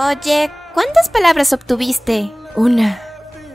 Oye, ¿cuántas palabras obtuviste? Una.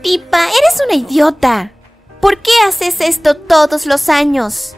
Tipa, eres una idiota. ¿Por qué haces esto todos los años?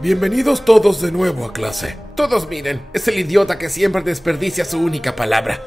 Bienvenidos todos de nuevo a clase. Todos miren, es el idiota que siempre desperdicia su única palabra.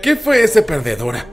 ¿Qué fue ese perdedora?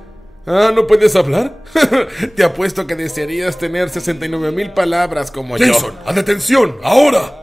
Ah, ¿no puedes hablar? Te apuesto que desearías tener 69 mil palabras como Jason, yo. a detención, ahora.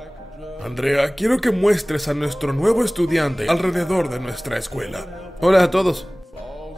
Andrea, quiero que muestres a nuestro nuevo estudiante alrededor de nuestra escuela. Hola a todos.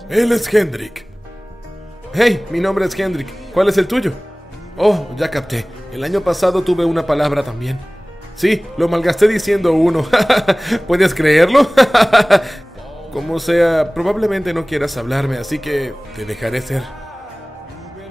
Él es Hendrik. Hey, mi nombre es Hendrik. ¿Cuál es el tuyo? Oh, ya capté. El año pasado tuve una palabra también. Sí, lo malgasté diciendo uno. ¿Puedes creerlo? Como sea, probablemente no quieras hablarme, así que te dejaré ser.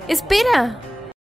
Espera.